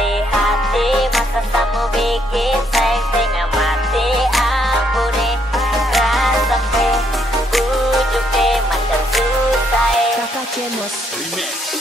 hati-hati Masa kamu bikin sayang tengah mati. Ampuni Rasa sampai Bujuk deh macam susah Kakak Cemos.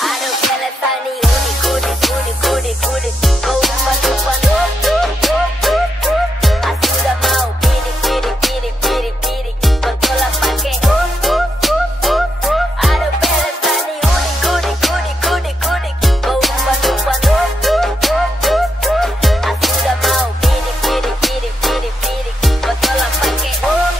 Aduh kelet tani kudi kudi kudi kudi udik Kau umpan umpan